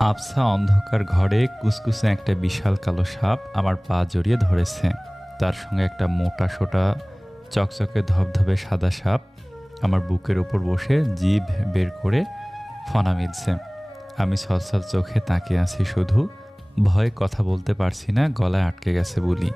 আবসা অন্ধকার ঘরে কুসকুসে একটা বিশাল কালো সাপ আমার পা জড়িয়ে ধরেছে। তার সঙ্গে একটা মোটা, সোটা, চকচকে, ধবধবে সাদা সাপ আমার বুকের ওপর বসে জিভ বের করে ফনা মিলছে। আমি সলসল চোখে তাকিয়ে আছি শুধু। ভয়ে কথা বলতে পারছি না, গলায় আটকে গেছে বলি।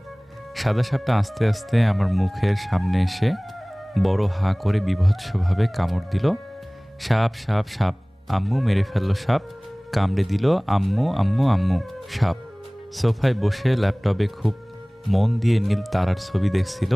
সাদা সাপটা আস্তে আস্তে আমার মুখের সামনে এসে বড় হা করে বিভৎসভাবে কামড় দিল। সাপ সাপ সাপ, আম্মু মেরে ফেলল সাপ। কামড়ে দিল, আম্মু আম্মু আম্মু, সাপ। সোফায় বসে ল্যাপটপে খুব মন দিয়ে নীল তারার ছবি দেখছিল,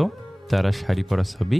তারা শাড়ি পরা ছবি।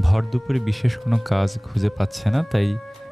ভর দুপুরে বিশেষ কোনো কাজ খুঁজে পাচ্ছে না, তাই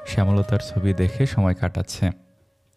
শ্যামলতার ছবি দেখে সময় কাটাচ্ছে।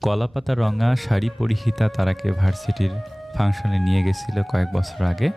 কলাপাতা রঙা শাড়ি পরিহিতা তারাকে ভার্সিটির ফাংশনে নিয়ে গেছিল কয়েক বছর আগে।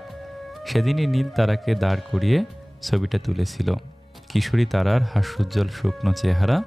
সেদিনই নীল তারাকে দাঁড় করিয়ে ছবিটা তুলেছিল। কিশোরী তারার হাস্যোজ্জ্বল শুকনো চেহারা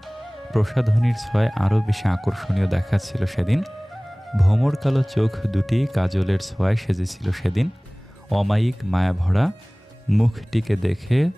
প্রসাধনীর ছোঁয়ায় আরও বেশি আকর্ষণীয় দেখাচ্ছিল সেদিন। ভোমর কালো চোখ দুটি কাজলের ছোঁয়ায় সেজেছিল সেদিন। অমায়িক মায়াভরা মুখটিকে দেখে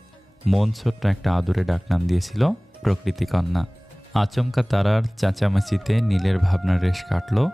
মন ছোট্ট একটা আদরে ডাকনাম দিয়েছিল প্রকৃতিকন্যা আচমকা তারার চাঁচামাচিতে নীলের ভাবনার রেশ কাটল।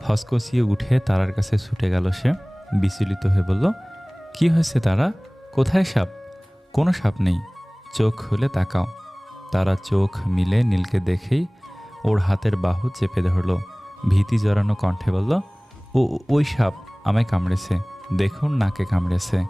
ফসকসিয়ে উঠে তারার কাছে ছুটে গেল সে। বিচলিত হয়ে বলল, কি হয়েছে তারা? কোথায় সাপ? কোনো সাপ নেই। চোখ খুলে তাকাও। তারা চোখ মিলে নীলকে দেখেই ওর হাতের বাহু চেপে ধরল। ভীতি জড়ানো কণ্ঠে বলল, ও, ওই সাপ আমায় কামড়েছে। দেখুন নাকে কামড়েছে।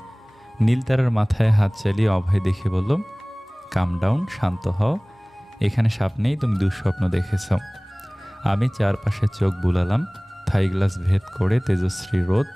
নীল তারার মাথায় হাত চালিয়ে অভয় দেখে বলল কাম ডাউন শান্ত হও। এখানে সাপ নেই, তুমি দুঃস্বপ্ন দেখেছ। আমি চারপাশে চোখ বুলালাম থাই গ্লাস ভেদ করে তেজশ্রী রোদ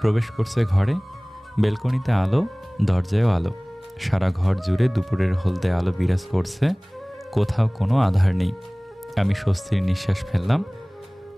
প্রবেশ করছে ঘরে। বেলকনিতে আলো, দরজায়ও আলো। সারা ঘর জুড়ে দুপুরের হলদে আলো বিরাজ করছে, কোথাও কোনো আধার নেই। আমি স্বস্তির নিঃশ্বাস ফেললাম।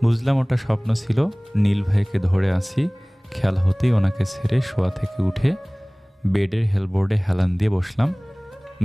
বুঝলাম ওটা স্বপ্ন ছিল, নীল ভাইকে ধরে আছি, খেয়াল হতেই ওনাকে ছেড়ে শোয়া থেকে উঠে বেডের হেলবোর্ডে হেলান দিয়ে বসলাম।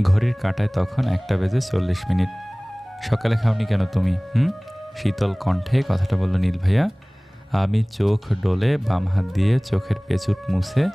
ঘড়ির কাঁটায় তখন একটা বেজে চল্লিশ মিনিট। সকালে খাওনি কেন তুমি, হুম? শীতল কণ্ঠে কথাটা বলল নীল ভাইয়া। আমি চোখ ডলে বাম হাত দিয়ে চোখের পেঁচুট মুছে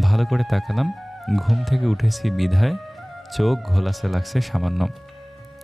ভালো করে তাকালাম। ঘুম থেকে উঠেছি বিধায়, চোখ ঘোলাসে লাগছে সামান্য।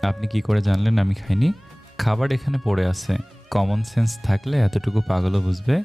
আপনি কি করে জানলেন আমি খাইনি? খাবার এখানে পড়ে আছে। কমন সেন্স থাকলে এতটুকু পাগলও বুঝবে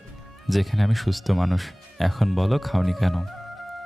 যেখানে আমি সুস্থ মানুষ। এখন বলো খাওনি কেন?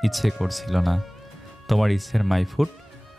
ইচ্ছে করছিল না। তোমার ইচ্ছের মাইফুট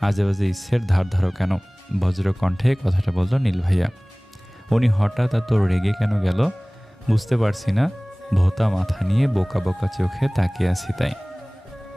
আজে বাজে ইচ্ছের ধার ধারো কেন? বজ্র কণ্ঠে কথাটা বলল নীল ভাইয়া। উনি হঠাৎ এত রেগে কেন গেল? বুঝতে পারছি না। ভোতা মাথা নিয়ে বোকা বোকা চোখে তাকিয়ে আছি তাই।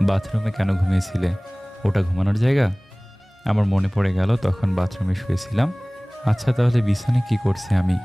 বাথরুমে কেন ঘুমিয়েছিলে? ওটা ঘুমানোর জায়গা? আমার মনে পড়ে গেল তখন বাথরুমে শুয়েছিলাম। আচ্ছা তাহলে বিছানে কি করছে আমি?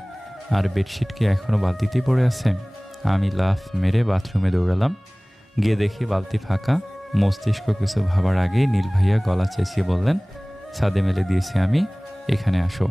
আর বেডশিট কি এখনও বালতিতেই পড়ে আছে? আমি লাফ মেরে বাথরুমে দৌড়ালাম। গিয়ে দেখি বালতি ফাঁকা। মস্তিষ্ক কিছু ভাবার আগেই নীল ভাইয়া গলা চেঁচিয়ে বললেন, ছাদে মেলে দিয়েছি আমি, এখানে আসো।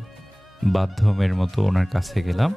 বাধ্যমের মতো ওনার কাছে গেলাম।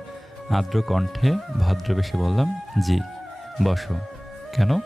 আর্দ্র কণ্ঠে ভদ্রবেশে বললাম, জি, বসো। কেন?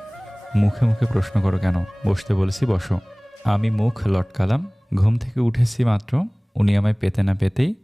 মুখে মুখে প্রশ্ন করো কেন? বসতে বলেছি, বসো। আমি মুখ লটকালাম, ঘুম থেকে উঠেছি মাত্র, উনি আমায় পেতে না পেতেই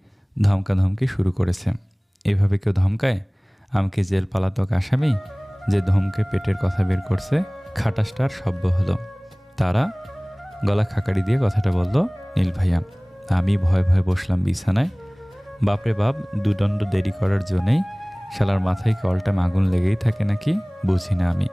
ধমকা ধমকি শুরু করেছে। এভাবে কেউ ধমকায়? আমাকে জেল পালাতক আসামি, যে ধমকে পেটের কথা বের করছে? খাটাসটার সভ্য হলো। তারা গলা খাকারি দিয়ে কথাটা বলল, নীল ভাইয়া, আমি ভয় ভয়ে বসলাম বিছানায়। বাপরে বাপ, দুদণ্ড দেরি করার জন্যেই শালার মাথায় কলটা মাগুন লেগেই থাকে নাকি? বুঝি না আমি।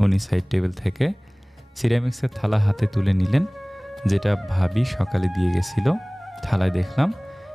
উনি সাইড টেবিল থেকে সিরামিক্সের থালা হাতে তুলে নিলেন, যেটা ভাবি সকালে দিয়ে গেছিল। থালায় দেখলাম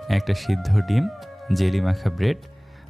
একটা সিদ্ধ ডিম, জেলি মাখা ব্রেড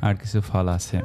আর কিছু ফল আছে।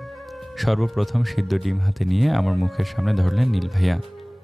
সর্বপ্রথম সিদ্ধ ডিম হাতে নিয়ে আমার মুখের সামনে ধরলেন নীল ভাইয়া।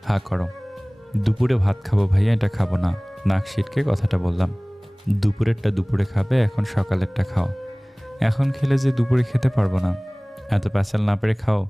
হা, করো। দুপুরে ভাত খাব ভাইয়া, এটা খাব না। নাক সিটকে কথাটা বললাম। দুপুরেরটা দুপুরে খাবে, এখন সকালেরটা খাও। এখন খেলে যে দুপুরে খেতে পারব না। এত প্যাচাল না পেরে খাও।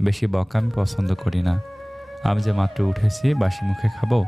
বেশি বকা আমি পছন্দ করি না। আমি যে মাত্র উঠেছি, বাসি মুখে খাব?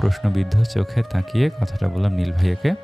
প্রশ্নবিদ্ধ চোখে তাকিয়ে কথাটা বললাম নীল ভাইয়াকে।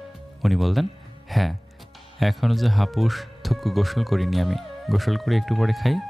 উনি বললেন হ্যাঁ এখনও যে হাপুস থুকু গোসল করিনি আমি। গোসল করে একটু পরে খাই।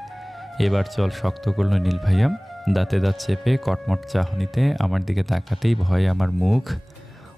এবার চল শক্ত করল নীল ভাইয়া। দাঁতে দাঁত চেপে কটমট চাহনিতে আমার দিকে তাকাতেই ভয়ে আমার মুখ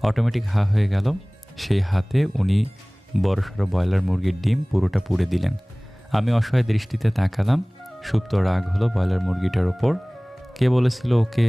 অটোমেটিক হা হয়ে গেল। সেই হাতে উনি বড়সড় ব্রয়লার মুরগির ডিম পুরোটা পুড়ে দিলেন। আমি অসহায় দৃষ্টিতে তাকালাম। সুপ্ত রাগ হলো ব্রয়লার মুরগিটার ওপর। কে বলেছিল ওকে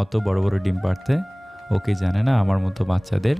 অত বড় বড় ডিম পারতে ওকে জানে না, আমার মতো বাচ্চাদের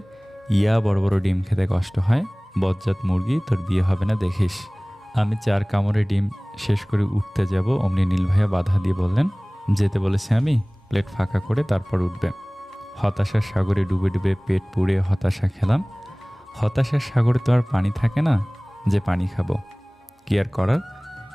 ইয়া বড় বড় ডিম খেতে কষ্ট হয়। বজ্জাত মুরগি, তোর বিয়ে হবে না, দেখিস। আমি চার কামড়ে ডিম শেষ করে উঠতে যাব, অমনি নীল ভাইয়া বাধা দিয়ে বললেন, যেতে বলেছি আমি, প্লেট ফাঁকা করে তারপর উঠবে। হতাশার সাগরে ডুবে ডুবে পেট পুড়ে হতাশা খেলাম। হতাশার সাগরে তো আর পানি থাকে না, যে পানি খাব। কি আর করার?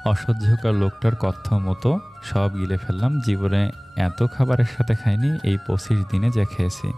অসহ্যকর লোকটার কথ্য মতো সব গিলে ফেললাম। জীবনে এত খাবারের সাথে খাইনি, এই পঁচিশ দিনে যা খেয়েছি।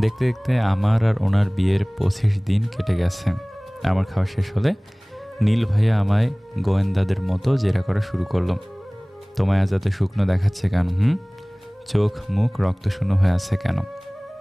দেখতে দেখতে আমার আর ওনার বিয়ের পঁচিশ দিন কেটে গেছে। আমার খাওয়া শেষ হলে নীল ভাইয়া আমায় গোয়েন্দাদের মতো জেরা করা শুরু করল। তোমায় আজ এত শুকনো দেখাচ্ছে কেন, হুম? চোখ, মুখ রক্তশূন্য হয়ে আছে কেন?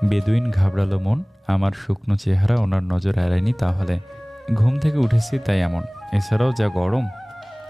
বেদুইন ঘাবড়ালো মন, আমার শুকনো চেহারা ওনার নজর এড়ায়নি তাহলে। ঘুম থেকে উঠেছি তাই এমন। এছাড়াও যা গরম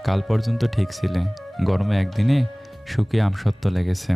কাল পর্যন্ত ঠিক ছিলে। গরমে একদিনে শুকিয়ে আমসত্ব লেগেছে।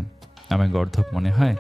আমার গর্ধব মনে হয়,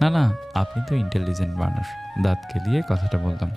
না না, আপনি তো ইন্টেলিজেন্ট মানুষ। দাঁত কেলিয়ে কথাটা বললাম।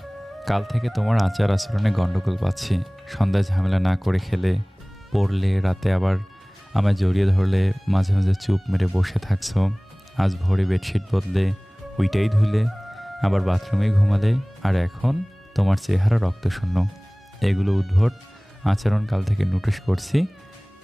কাল থেকে তোমার আচার আচরণে গণ্ডগোল পাচ্ছি। সন্ধ্যায় ঝামেলা না করে খেলে, পড়লে, রাতে আবার আমায় জড়িয়ে ধরলে, মাঝে মাঝে চুপ মেরে বসে থাকছো। আজ ভোরে বেডশিট বদলে, ওইটাই ধুলে, আবার বাথরুমেই ঘুমালে, আর এখন তোমার চেহারা রক্তশূন্য। এগুলো উদ্ভট আচরণ কাল থেকে নোটিশ করছি।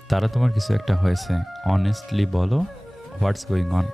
তারা তোমার কিছু একটা হয়েছে। অনেস্টলি বলো হোয়াটস গোয়িং অন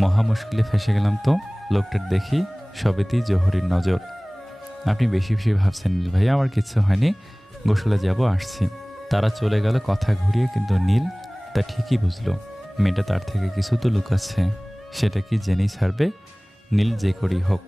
মহা মুশকিলে ফেসে গেলাম তো, লোকটার দেখি, সবেতেই জহরির নজর। আপনি বেশি বেশি ভাবছেন নীল ভাই আমার কিচ্ছু হয়নি। গোসলে যাব, আসছি। তারা চলে গেল কথা ঘুরিয়ে, কিন্তু নীল তা ঠিকই বুঝলো। মেয়েটা তার থেকে কিছু তো লুকাচ্ছে। সেটা কি জেনেই ছাড়বে? নীল যে করি হোক।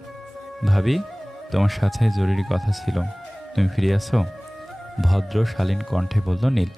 ভাবি, তোমার সাথে জরুরি কথা ছিল। তুমি ফিরে আসো? ভদ্র, শালীন কণ্ঠে বলল, নীল,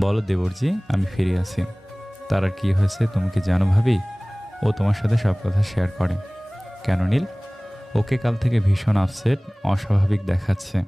বলো দেবরজি, আমি ফিরে আসি তার আর কি হয়েছে তুমি কি জানো ভাবি? ও তোমার সাথে সব কথা শেয়ার করে। কেন নীল? ওকে কাল থেকে ভীষণ আপসেট অস্বাভাবিক দেখাচ্ছে।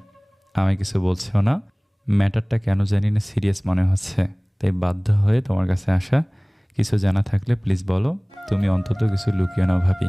আমি কিছু বলছেও না? ম্যাটারটা কেন জানি না সিরিয়াস মনে হচ্ছে। তাই বাধ্য হয়ে তোমার কাছে আসা। কিছু জানা থাকলে প্লিজ বলো। তুমি অন্তত কিছু লুকিয়ে নাও ভাবি।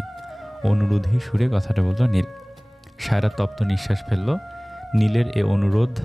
অনুরোধী সুরে কথাটা বলল, নীল। সায়রা তপ্ত নিঃশ্বাস ফেলল। নীলের এ অনুরোধ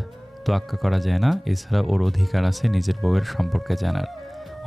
তোয়াক্কা করা যায় না, এছাড়া ওর অধিকার আছে নিজের বউয়ের সম্পর্কে জানার।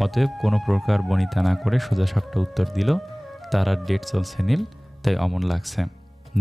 অতএব কোনো প্রকার বনিতা না করে সোজা সাপটা উত্তর দিল, তার আর ডেট চলছে নীল, তাই অমন লাগছে।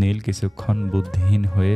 নীল কিছুক্ষণ বুদ্ধিহীন হয়ে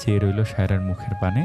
চেয়ে রইল সায়রার মুখের পানে।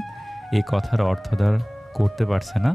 এই কথার অর্থদার করতে পারছে না।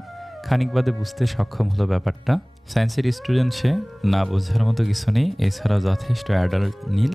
খানিক বাদে বুঝতে সক্ষম হলো ব্যাপারটা। সায়েন্সের স্টুডেন্ট সে, না বোঝার মতো কিছু নেই, এছাড়াও যথেষ্ট অ্যাডাল্ট নীল,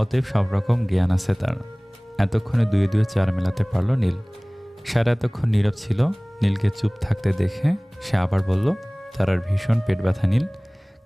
অতএব সব রকম জ্ঞান আছে তার। এতক্ষণে দুয়ে দুয়ে চার মেলাতে পারল নীল। সারা এতক্ষণ নীরব ছিল। নীলকে চুপ থাকতে দেখে সে আবার বলল তার আর ভীষণ পেট ব্যথা, নীল।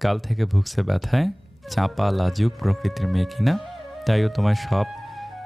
কাল থেকে ভুগছে ব্যথায়। চাপা, লাজুক প্রকৃতির মেয়ে কিনা তাই ও তোমার সব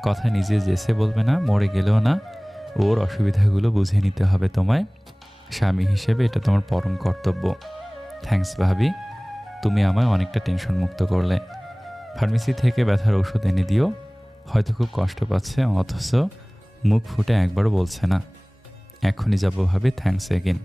কথা নিজে জেসে বলবে না, মরে গেলেও না। ওর অসুবিধাগুলো বুঝে নিতে হবে তোমায়। স্বামী হিসেবে এটা তোমার পরম কর্তব্য। থ্যাঙ্কস ভাবি, তুমি আমায় অনেকটা টেনশন মুক্ত করলে। ফার্মেসি থেকে ব্যথার ওষুধ এনে দিও। হয়তো খুব কষ্ট পাচ্ছে, অথচ মুখ ফুটে একবারও বলছে না। এখনই যাব ভাবি থ্যাঙ্কস এগেন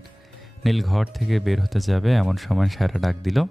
নীল ঘর থেকে বের হতে যাবে, এমন সময় সারা ডাক দিল,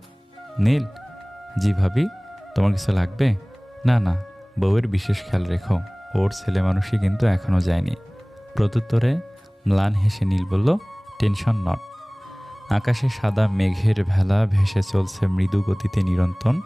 নীল, জি ভাবি, তোমার কিছু লাগবে? না না, বউয়ের বিশেষ খেয়াল রেখো, ওর ছেলে মানুষই কিন্তু এখনও যায়নি। প্রত্যুত্তরে ম্লান হেসে নীল বলল, টেনশন নট। আকাশে সাদা মেঘের ভেলা ভেসে চলছে মৃদু গতিতে নিরন্তন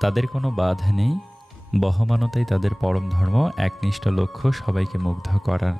তাদের কোনো বাধা নেই বহমানতাই তাদের পরম ধর্ম, একনিষ্ঠ লক্ষ্য সবাইকে মুগ্ধ করার।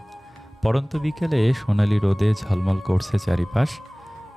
পরন্ত বিকেলে সোনালি রোদে ঝলমল করছে চারিপাশ।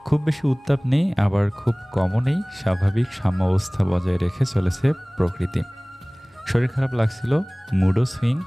খুব বেশি উত্তাপ নেই, আবার খুব কমও নেই, স্বাভাবিক সাম্য অবস্থা বজায় রেখে চলেছে প্রকৃতি। শরীর খারাপ লাগছিল, মুডও সুইং।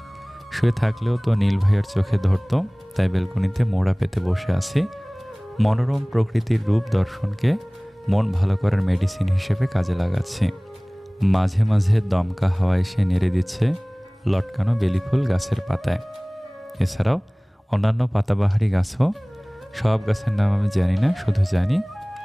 শুয়ে থাকলেও তো নীল ভাইয়ের চোখে ধরত, তাই বেলকনিতে মোড়া পেতে বসে আছি। মনোরম প্রকৃতির রূপ দর্শনকে মন ভালো করার মেডিসিন হিসেবে কাজে লাগাচ্ছি। মাঝে মাঝে দমকা হাওয়া এসে নেড়ে দিচ্ছে লটকানো বেলিফুল গাছের পাতায়। এছাড়াও অন্যান্য পাতাবাহারি গাছও, সব গাছের নাম আমি জানি না, শুধু জানি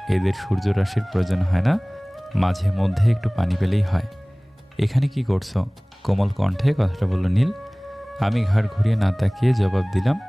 এদের সূর্যরাশির প্রয়োজন হয় না, মাঝে মধ্যে একটু পানি পেলেই হয়। এখানে কি করছ? কোমল কণ্ঠে কথাটা বলল নীল। আমি ঘাড় ঘুরিয়ে না তাকিয়ে জবাব দিলাম,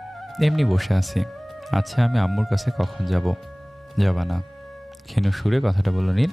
এমনি বসে আছি। আচ্ছা আমি আম্মুর কাছে কখন যাব? যাবা না। ক্ষীণ সুরে কথাটা বলল নীল।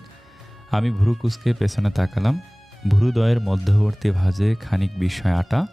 আমি ভুরু কুচকে পেছনে তাকালাম। ভুরুদয়ের মধ্যবর্তী ভাজে খানিক বিস্ময় আটা।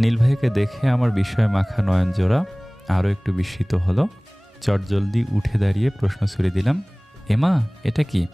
নীলভাইকে দেখে আমার বিস্ময় মাখা নয়ন জোড়া আরও একটু বিস্মিত হলো। চটজলদি উঠে দাঁড়িয়ে প্রশ্ন ছুড়ে দিলাম, এমা, এটা কি?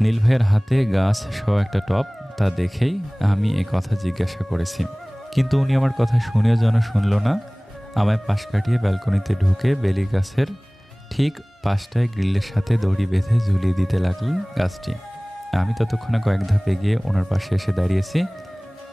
নীলভাইয়ের হাতে গাছ সহ একটা টপ, তা দেখেই আমি এ কথা জিজ্ঞাসা করেছি। কিন্তু উনি আমার কথা শুনেও যেন শুনল না। আমায় পাশ কাটিয়ে ব্যালকনিতে ঢুকে বেলি গাছের ঠিক পাশটায় গ্রিলের সাথে দড়ি বেঁধে ঝুলিয়ে দিতে লাগলেন গাছটি। আমি ততক্ষণে কয়েক ধাপ এগিয়ে ওনার পাশে এসে দাঁড়িয়েছি।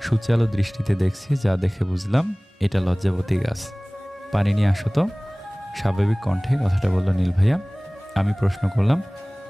সুচালো দৃষ্টিতে দেখছি, যা দেখে বুঝলাম, এটা লজ্জাবতী গাছ। পানি নিয়ে আসো তো। স্বাভাবিক কণ্ঠে কথাটা বলল নীল ভাইয়া। আমি প্রশ্ন করলাম,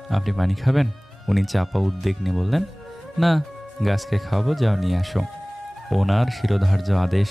আপনি পানি খাবেন? উনি চাপা উদ্বেগ নিয়ে বললেন, না, গাছকে খাওয়াবো, যাও নিয়ে আসো। ওনার শিরোধার্য আদেশ,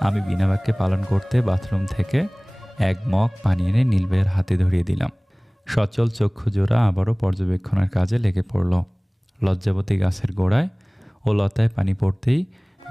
আমি বিনা বাক্যে পালন করতে বাথরুম থেকে এক মগ পানি এনে নীল ভাইয়ের হাতে ধরিয়ে দিলাম। সচল চক্ষু জোড়া আবারও পর্যবেক্ষণের কাজে লেগে পড়ল। লজ্জাবতী গাছের গোড়ায় ও লতায় পানি পড়তেই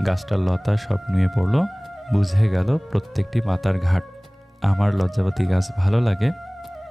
গাছটার লতা সব নুয়ে পড়ল। বুঝে গেল প্রত্যেকটি পাতার ঘাট। আমার লজ্জাবতী গাছ ভালো লাগে।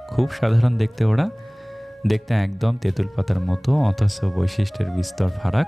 খুব সাধারণ দেখতে ওরা। দেখতে একদম তেঁতুল পাতার মতো, অথচ বৈশিষ্ট্যের বিস্তর ফারাক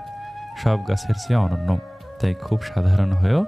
সব গাছের চেয়ে অনন্য। তাই খুব সাধারণ হয়েও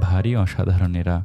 ভারী অসাধারণ এরা।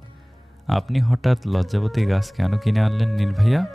আপনি হঠাৎ লজ্জাবতী গাছ কেন কিনে আনলেন নীল ভাইয়া?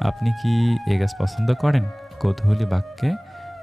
আপনি কি এ গাছ পছন্দ করেন? কৌতূহলী বাক্যে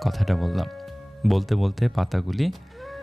কথাটা বললাম। বলতে বলতে পাতাগুলি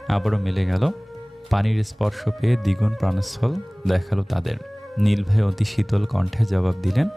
আবারও মেলে গেল। পানির স্পর্শ পেয়ে দ্বিগুণ প্রাণস্থল দেখাল তাদের। নীল ভাই অতি শীতল কণ্ঠে জবাব দিলেন,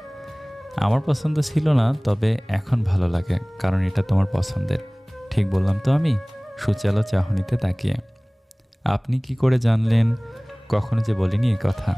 আমার পছন্দ ছিল না, তবে এখন ভালো লাগে, কারণ এটা তোমার পছন্দের। ঠিক বললাম তো আমি? সুচালো চাহনিতে তাকিয়ে। আপনি কি করে জানলেন? কখনো যে বলিনি এ কথা।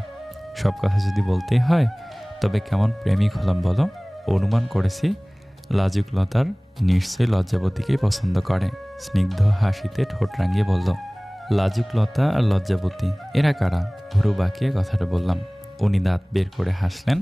সব কথা যদি বলতেই হয়, তবে কেমন প্রেমিক হলাম বলো? অনুমান করেছি, লাজুকলতার নিশ্চয়ই লজ্জাবতীকেই পছন্দ করে। স্নিগ্ধ হাসিতে ঠোঁট রাঙিয়ে বলল, লাজুক লতা আর লজ্জাবতী, এরা কারা? ভুরু বাঁকিয়ে কথাটা বললাম। উনি দাঁত বের করে হাসলেন,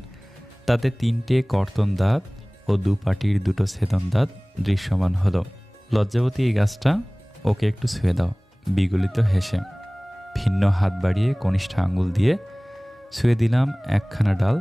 তাতে তিনটে কর্তন দাঁত ও দু পাটির দুটো ছেদন দাঁত দৃশ্যমান হলো। লজ্জাবতী এই গাছটা, ওকে একটু ছুঁয়ে দাও। বিগলিত হেসে ভিন্ন হাত বাড়িয়ে কনিষ্ঠ আঙুল দিয়ে ছুঁয়ে দিলাম একখানা ডাল।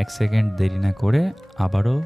এক সেকেন্ড দেরি না করে আবারও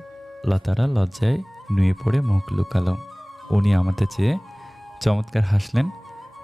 লতারা লজ্জায় নুয়ে পড়ে মুখ লুকালো। উনি আমাদের চেয়ে চমৎকার হাসলেন।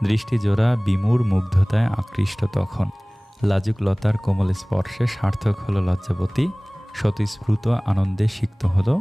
দৃষ্টি জোড়া বিমূর মুগ্ধতায় আকৃষ্ট তখন। লাজুক লতার কোমল স্পর্শে সার্থক হলো লজ্জাবতী। স্বতঃস্ফূর্ত আনন্দে সিক্ত হলো।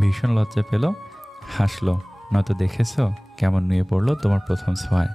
ভীষণ লজ্জা পেল। হাসলো, নয়তো দেখেছ কেমন নুয়ে পড়ল তোমার প্রথম ছোঁয়ায়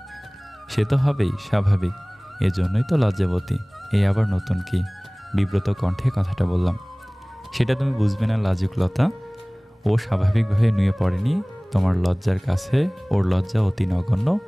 সে তো হবেই, স্বাভাবিক। এজন্যই তো লজ্জাবতী। এই আবার নতুন কি? বিব্রত কণ্ঠে কথাটা বললাম, সেটা তুমি বুঝবে না লাজুকলতা ও স্বাভাবিকভাবে নুয়ে পড়েনি। তোমার লজ্জার কাছে ওর লজ্জা অতি নগণ্য,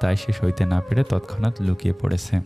তাই সে সইতে না পেরে তৎক্ষণাৎ লুকিয়ে পড়েছে।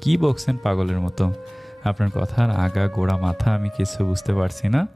কি বকছেন পাগলের মতো? আপনার কথার আগা, গোড়া, মাথা আমি কিছু বুঝতে পারছি না।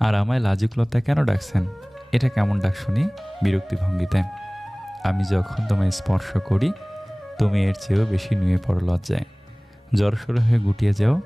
আর আমায় লাজুকলতা কেন ডাকছেন? এটা কেমন ডাক শুনি বিরক্তি ভঙ্গিতে আমি যখন তোমায় স্পর্শ করি, তুমি এর চেয়েও বেশি নুয়ে পড়ো লজ্জায়। জড়সড় হয়ে গুটিয়ে যাও।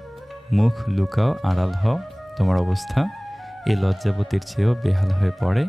মুখ লুকাও, আড়াল হও। তোমার অবস্থা এই লজ্জাবতীর চেয়েও বেহাল হয়ে পড়ে।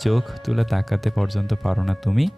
চোখ তুলে তাকাতে পর্যন্ত পারো না তুমি।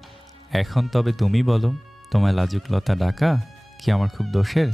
এখন তবে তুমি বলো, তোমায় লাজুকলতা ডাকা কি আমার খুব দোষের?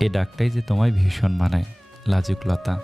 এই ডাকটাই যে তোমায় ভীষণ মানায় লাজুকলতা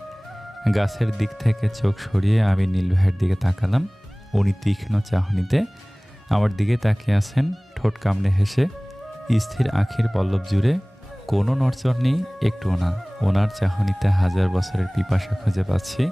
গাছের দিক থেকে চোখ সরিয়ে আমি নীল ভাইয়ের দিকে তাকালাম। উনি তীক্ষ্ণ চাহনিতে আমার দিকে তাকিয়ে আছেন, ঠোঁট কামড়ে হেসে। স্থির আখির পল্লব জুড়ে, কোনো নড়চড় নেই, একটুও না। ওনার চাহনিতে হাজার বছরের পিপাসা খুঁজে পাচ্ছি।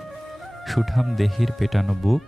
সুঠাম দেহির পেটানো বুক,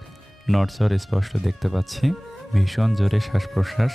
নড়চড় স্পষ্ট দেখতে পাচ্ছি। ভীষণ জোরে শ্বাস প্রশ্বাস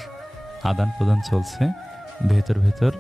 আদান প্রদান চলছে। ভেতর ভেতর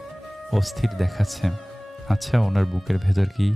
অস্থির দেখাচ্ছে। আচ্ছা ওনার বুকের ভেতর কি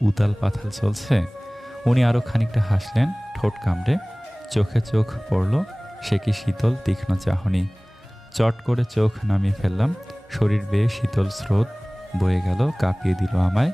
উতাল পাথাল চলছে? উনি আরও খানিকটা হাসলেন, ঠোঁট কামড়ে। চোখে চোখ পড়ল, সে কি শীতল, তীক্ষ্ণ চাহনি। চট করে চোখ নামিয়ে ফেললাম, শরীর বেয়ে শীতল স্রোত বয়ে গেল, কাঁপিয়ে দিল আমায়।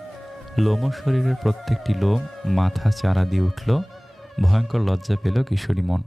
লোম শরীরের প্রত্যেকটি লোম মাথা চারা দিয়ে উঠল। ভয়ঙ্কর লজ্জা পেল কিশোরী মন।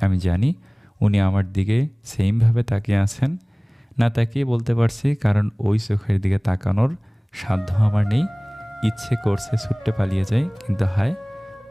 আমি জানি উনি আমার দিকে সেমভাবে তাকিয়ে আছেন। না তাকিয়ে বলতে পারছি, কারণ ওই চোখের দিকে তাকানোর সাধ্য আমার নেই। ইচ্ছে করছে ছুট্টে পালিয়ে যাই, কিন্তু হায়,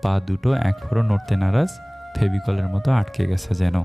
পা দুটো এক ফোড়ো নড়তে নারাজ ফেবিকলের মতো আটকে গেছে যেন।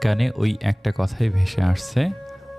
কানে ওই একটা কথাই ভেসে আসছে,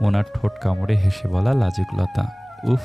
ওনার ঠোঁট কামড়ে হেসে বলা লাজুকলতা। উফ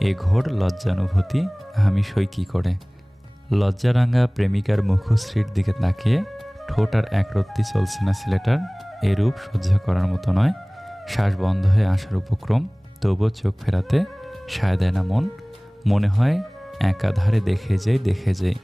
এ ঘোর লজ্জানুভূতি, আমি সই কী করে? লজ্জারাঙ্গা প্রেমিকার মুখশ্রীর দিকে তাকিয়ে ঠোঁট আর একরত্তি চলছে না ছেলেটার এরূপ সহ্য করার মতো নয়। শ্বাস বন্ধ হয়ে আসার উপক্রম, তবুও চোখ ফেরাতে সায় দেয় না মন। মনে হয় একাধারে দেখে যাই দেখে যাই।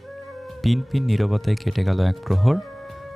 পিন পিন নীরবতায় কেটে গেল এক প্রহর।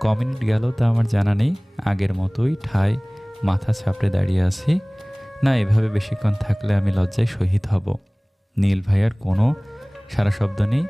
ক মিনিট গেল তা আমার জানা নেই। আগের মতোই ঠায় মাথা ছাপড়ে দাঁড়িয়ে আছি। না, এভাবে বেশিক্ষণ থাকলে আমি লজ্জায় শহীদ হব। নীল ভাইয়ার কোনো সারা শব্দ নেই।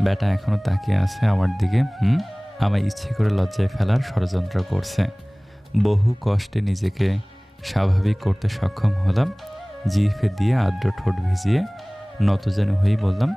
ব্যাটা এখনও তাকিয়ে আছে আমার দিকে, হুম? আমায় ইচ্ছে করে লজ্জায় ফেলার ষড়যন্ত্র করছে। বহু কষ্টে নিজেকে স্বাভাবিক করতে সক্ষম হলাম। জিফে দিয়ে আদ্র ঠোঁট ভিজিয়ে নতজানু হয়েই বললাম,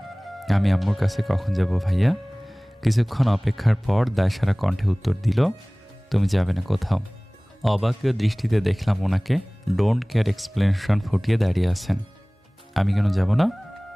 আমি আম্মুর কাছে কখন যাব ভাইয়া? কিছুক্ষণ অপেক্ষার পর দায়সারা কণ্ঠে উত্তর দিল, তুমি যাবে না কোথাও। অবাকীয় দৃষ্টিতে দেখলাম ওনাকে। ডোন্ট কেয়ার এক্সপ্লেনেশন ফুটিয়ে দাঁড়িয়ে আছেন। আমি কেন যাব না?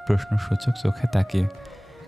প্রশ্নসূচক চোখে তাকিয়ে।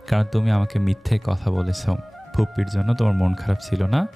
কারণ তুমি আমাকে মিথ্যে কথা বলেছ। ফুপ্পির জন্য তোমার মন খারাপ ছিল না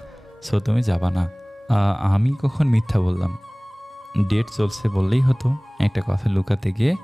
সো তুমি যাবা না। আমি কখন মিথ্যা বললাম? ডেট চলছে বললেই হতো। একটা কথা লুকাতে গিয়ে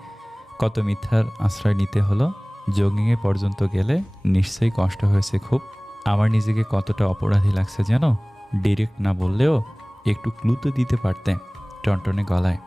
কত মিথ্যার আশ্রয় নিতে হলো। জগিংয়ে পর্যন্ত গেলে নিশ্চয়ই কষ্ট হয়েছে খুব। আমার নিজেকে কতটা অপরাধী লাগছে যেন? ডিরেক্ট না বললেও একটু ক্লু তো দিতে পারতে টনটনে গলায়,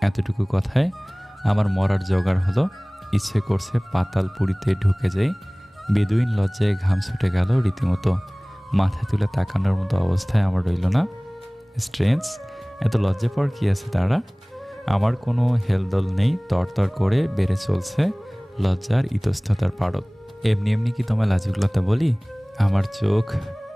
এতটুকু কথায় আমার মরার জোগাড় হলো, ইচ্ছে করছে পাতাল পুরীতে ঢুকে যাই। বেদুইন লজ্জায় ঘাম ছুটে গেল রীতিমতো। মাথা তুলে তাকানোর মতো অবস্থায় আমার রইল না। স্ট্রেঞ্জ, এত লজ্জা পর কী আছে তারা? আমার কোনো হেলদোল নেই, তরতর করে বেড়ে চলছে লজ্জার ইতস্ততার পারদ। এমনি এমনি কি তোমায় লাজুকলতা বলি? আমার চোখ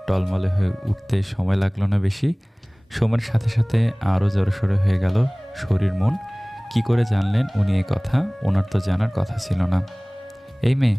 টলমলে হয়ে উঠতে সময় লাগল না বেশি। সময়ের সাথে সাথে আরও জড়সড়ে হয়ে গেল শরীর মন। কি করে জানলেন উনি এই কথা? ওনার তো জানার কথা ছিল না। এই মেয়ে,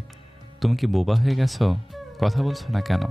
তুমি কি বোবা হয়ে গেছো? কথা বলছো না কেন?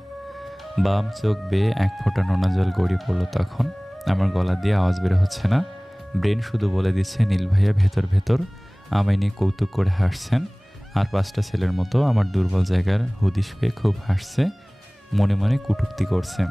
বাম চোখ বেয়ে এক ফোঁটা নোনা জল গড়িয়ে পড়ল তখন। আমার গলা দিয়ে আওয়াজ বের হচ্ছে না। ব্রেন শুধু বলে দিচ্ছে, নীল ভাইয়া, ভেতর ভেতর। আমায় নিয়ে কৌতুক করে হাসছেন। আর পাঁচটা ছেলের মতো আমার দুর্বল জায়গার হুদিশ পেয়ে খুব হাসছে। মনে মনে কুটুক্তি করছে।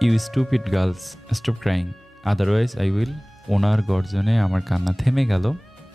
You stupid girls stop crying otherwise I will ওনার গর্জনে আমার কান্না থেমে গেল।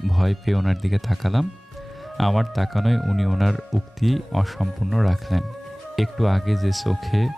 ভয় পেয়ে ওনার দিকে তাকালাম। আমার তাকানোয় উনি ওনার উক্তি অসম্পূর্ণ রাখলেন। একটু আগে যে চোখে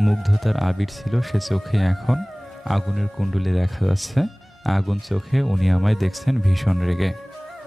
মুগ্ধতার আবির ছিল, সে চোখে এখন আগুনের কুণ্ডুলি দেখা যাচ্ছে। আগুন চোখে উনি আমায় দেখছেন ভীষণ রেগে।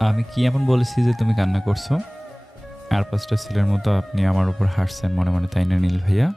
আমি কি এমন বলেছি যে তুমি কান্না করছ? আর পাঁচটা ছেলের মতো আপনি আমার উপর হাসছেন মনে মনে, তাই না নীল ভাইয়া?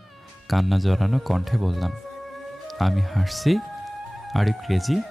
কান্না জড়ানো কণ্ঠে বললাম। আমি হাসছি, আর ক্রেজি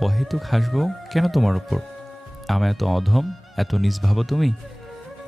অহেতুক হাসবো কেন তোমার উপর? আমার এত অধম, এত নিজ ভাবো তুমি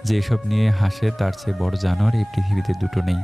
যে এসব নিয়ে হাসে তার চেয়ে বড় জানোয়ার এই পৃথিবীতে দুটো নেই।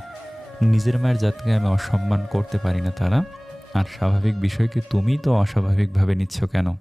নিজের মায়ের জাতকে আমি অসম্মান করতে পারি না তারা। আর স্বাভাবিক বিষয়কে তুমি তো অস্বাভাবিকভাবে নিচ্ছ কেন?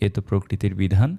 এ তো প্রকৃতির বিধান,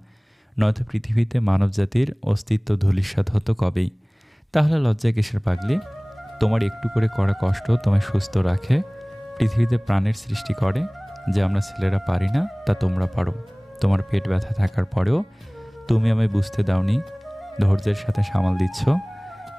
নয়তো পৃথিবীতে মানবজাতির অস্তিত্ব ধূলিসাৎ হতো কবেই। তাহলে লজ্জা কিসের পাগলি? তোমার একটু করে করা কষ্ট তোমায় সুস্থ রাখে পৃথিবীতে প্রাণের সৃষ্টি করে যে আমরা ছেলেরা পারি না, তা তোমরা পারো। তোমার পেট ব্যথা থাকার পরেও তুমি আমায় বুঝতে দাওনি, ধৈর্যের সাথে সামাল দিচ্ছ।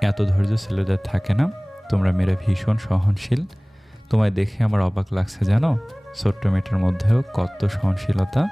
এত ধৈর্য ছেলেদের থাকে না, তোমরা মেয়েরা ভীষণ সহনশীল। তোমায় দেখে আমার অবাক লাগছে জানো? ছোট্ট মেয়েটার মধ্যেও কত সহনশীলতা।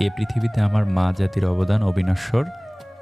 এ পৃথিবীতে আমার মা জাতির অবদান অবিনশ্বর।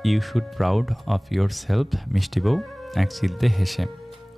You should proud of yourself মিষ্টি বউ। এক চিলতে হেসে।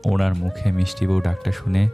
ওনার মুখে মিষ্টি বউ ডাকটা শুনে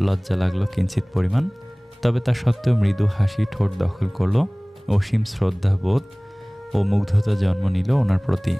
লজ্জা লাগল কিঞ্চিত পরিমাণ, তবে তা সত্ত্বেও মৃদু হাসি ঠোঁট দখল করল। অসীম শ্রদ্ধাবোধ ও মুগ্ধতা জন্ম নিল ওনার প্রতি।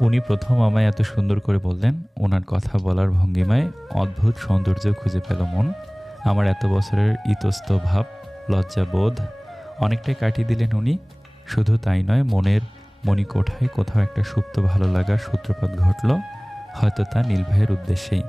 উনি প্রথম আমায় এত সুন্দর করে বললেন, ওনার কথা বলার ভঙ্গিমায় অদ্ভুত সৌন্দর্য খুঁজে পেল মন। আমার এত বছরের ইতস্ত ভাব, লজ্জাবোধ অনেকটাই কাটিয়ে দিলেন উনি। শুধু তাই নয়, মনের মণিকোঠায় কোথাও একটা সুপ্ত ভালো লাগার সূত্রপাত ঘটল, হয়তো তা নীল ভাইয়ের উদ্দেশ্যেই।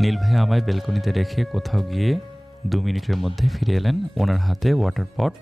নীল ভাই আমায় বেলকনিতে রেখে কোথাও গিয়ে দু মিনিটের মধ্যে ফিরে এলেন ওনার হাতে ওয়াটার পট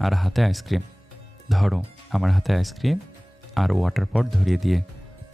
আর হাতে আইসক্রিম ধরো, আমার হাতে আইসক্রিম আর ওয়াটার পট ধরিয়ে দিয়ে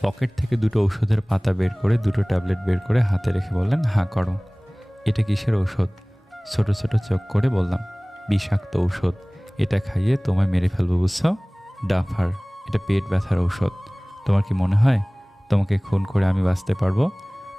পকেট থেকে দুটো ওষুধের পাতা বের করে দুটো ট্যাবলেট বের করে হাতে রেখে বললেন, হাঁ, করো। এটা কিসের ঔষধ? ছোট ছোট চোখ করে বললাম, বিষাক্ত ঔষধ। এটা খাইয়ে তোমায় মেরে ফেলব, বুঝছ? ডাফার, এটা পেট ব্যথার ঔষধ। তোমার কি মনে হয় তোমাকে খুন করে আমি বাঁচতে পারব?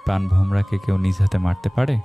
প্রাণ ভোমরাকে কেউ নিজ হাতে মারতে পারে?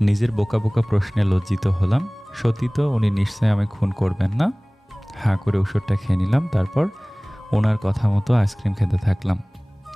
নিজের বোকা বোকা প্রশ্নে লজ্জিত হলাম। সত্যি তো, উনি নিশ্চয়ই আমায় খুন করবেন না? হাঁ করে ওষুধটা খেয়ে নিলাম, তারপর ওনার কথা মতো আইসক্রিম খেতে থাকলাম।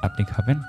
আপনি খাবেন?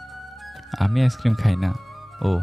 আমি আইসক্রিম খাই না। ও,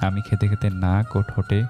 আমি খেতে খেতে নাক ও ঠোঁটে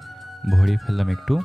ভরিয়ে ফেললাম একটু।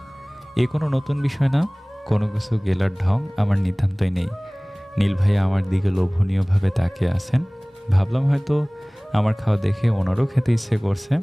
এ কোনো নতুন বিষয় না। কোনো কিছু গেলার ঢং আমার নিতান্তই নেই। নীল ভাই আমার দিকে লোভনীয়ভাবে তাকিয়ে আছেন। ভাবলাম হয়তো আমার খাওয়া দেখে ওনারও খেতে ইচ্ছে করছে,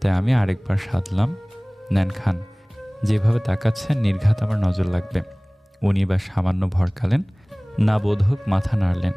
তাই আমি আরেকবার সাধলাম। নেন খান, যেভাবে তাকাচ্ছেন নির্ঘাত আমার নজর লাগবে। উনি বা সামান্য ভরকালেন, না বোধক মাথা নাড়লেন।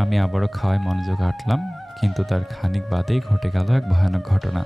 আমি আবারও খাওয়ায় মনোযোগ আটলাম, কিন্তু তার খানিক বাদেই ঘটে গেল এক ভয়ানক ঘটনা।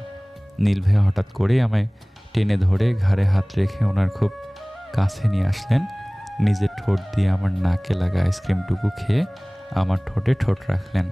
নীল ভাইয়া হঠাৎ করেই আমায় টেনে ধরে ঘাড়ে হাত রেখে ওনার খুব কাছে নিয়ে আসলেন। নিজের ঠোঁট দিয়ে আমার নাকে লাগা আইসক্রিমটুকু খেয়ে আমার ঠোঁটে ঠোঁট রাখলেন।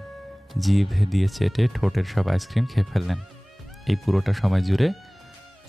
জিভে দিয়ে চেটে ঠোঁটের সব আইসক্রিম খেয়ে ফেললেন। এই পুরোটা সময় জুড়ে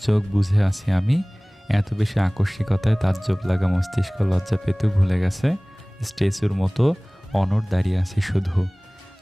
চোখ বুঝে আছি আমি। এত বেশি আকস্মিকতায় তাজ্জব লাগা মস্তিষ্ক লজ্জা পেতেও ভুলে গেছে। স্টেচুর মতো অনড় দাঁড়িয়ে আছি শুধু।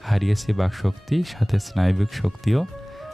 হারিয়েছি বাকশক্তি, সাথে স্নায়বিক শক্তিও।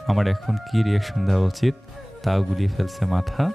আমার এখন কী রিয়াকশন দেওয়া উচিত তাও গুলিয়ে ফেলছে মাথা।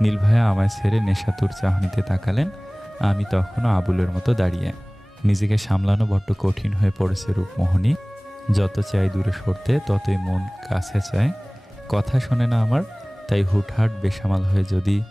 নীল ভাইয়া আমায় ছেড়ে নেশাতুর চাহনিতে তাকালেন। আমি তখনও আবুলের মতো দাঁড়িয়ে। নিজেকে সামলানো বড্ড কঠিন হয়ে পড়েছে রূপমোহনী। যত চাই দূরে সরতে, ততই মন কাছে চায়। কথা শোনে না আমার, তাই হুটহাট বেসামাল হয়ে যদি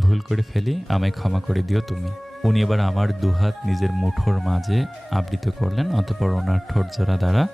ভুল করে ফেলি, আমায় ক্ষমা করে দিও তুমি। উনি এবার আমার দুহাত নিজের মুঠোর মাঝে আবৃত করলেন, অতপর ওনার ঠোঁট জোড়া দ্বারা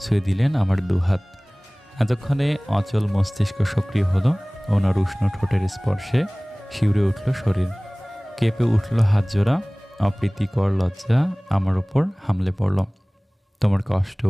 ছুঁয়ে দিলেন আমার দুহাত। এতক্ষণে অচল মস্তিষ্ক সক্রিয় হলো, ওনার উষ্ণ ঠোঁটের স্পর্শে শিউরে উঠল শরীর। কেঁপে উঠল হাত জোড়া, অপ্রীতিকর লজ্জা আমার ওপর হামলে পড়ল। তোমার কষ্ট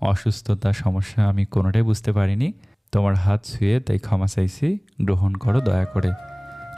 অসুস্থতা, সমস্যা আমি কোনোটাই বুঝতে পারিনি। তোমার হাত ছুঁয়ে তাই ক্ষমা চাইছি, গ্রহণ করো, দয়া করে।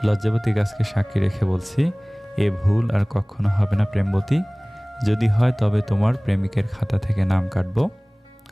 লজ্জাবতী গাছকে সাক্ষী রেখে বলছি, এ ভুল আর কখনো হবে না প্রেমবতী। যদি হয় তবে তোমার প্রেমিকের খাতা থেকে নাম কাটবো।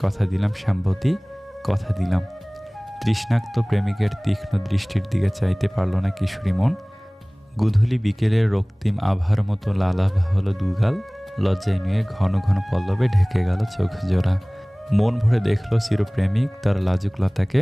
কথা দিলাম শ্যামবতী, কথা দিলাম। তৃষ্ণাক্ত প্রেমিকের তীক্ষ্ণ দৃষ্টির দিকে চাইতে পারল না কিশোরী মন। গুধুলি বিকেলের রক্তিম আভার মতো লালাভা হলো দুগাল। লজ্জায় নিয়ে ঘন ঘন পল্লবে ঢেকে গেল চোখ জোড়া মন ভরে দেখল চিরপ্রেমিক তার লাজুকলতাকে,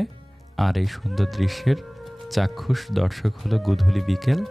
আর এই সুন্দর দৃশ্যের চাক্ষুষ দর্শক হলো গুধুলি বিকেল,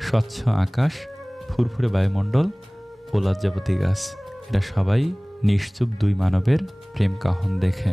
স্বচ্ছ আকাশ, ফুরফুরে বায়ুমণ্ডল ও লজ্জাপতি গাছ। এরা সবাই নিশ্চুপ দুই মানবের প্রেম কাহন দেখে।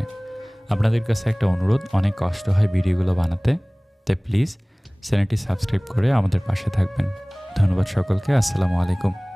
আপনাদের কাছে একটা অনুরোধ, অনেক কষ্ট হয় ভিডিওগুলো বানাতে। তাই প্লিজ চ্যানেলটি সাবস্ক্রাইব করে আমাদের পাশে থাকবেন। ধন্যবাদ সকলকে, আসসালামু আলাইকুম।